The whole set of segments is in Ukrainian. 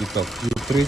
І так, Q3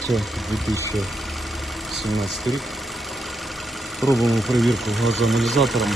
2017 рік. Робимо перевірку газоаналізатором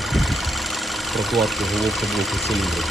прокладки головки блоку циліндрів.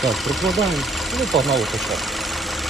Так, прикладаємо, ну погнали почати.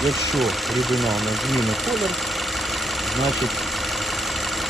Якщо рідина не змінить колір, значить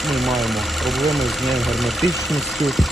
ми маємо проблеми з негерметичністю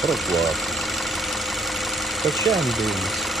прокладки. Качаємо, дивимося.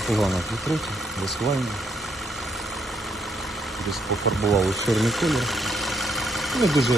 Погано відкриті, висхвально. Десь пофарбували чорний колір. Не дуже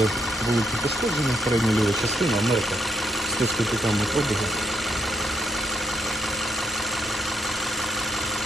великі пошкодження, передня ліва частина, Америка з тископіками пробігу.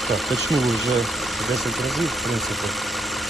Так, качнули вже 10 разів, в принципі,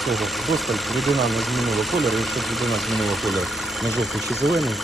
цього досталь. Людина не змінила колір, якщо б людина змінила колір на жовтий чи зелений,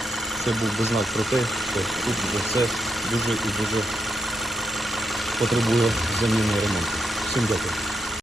це був би знак про те, що тут вже це дуже і дуже потребує заміни і ремонту. Всім дякую.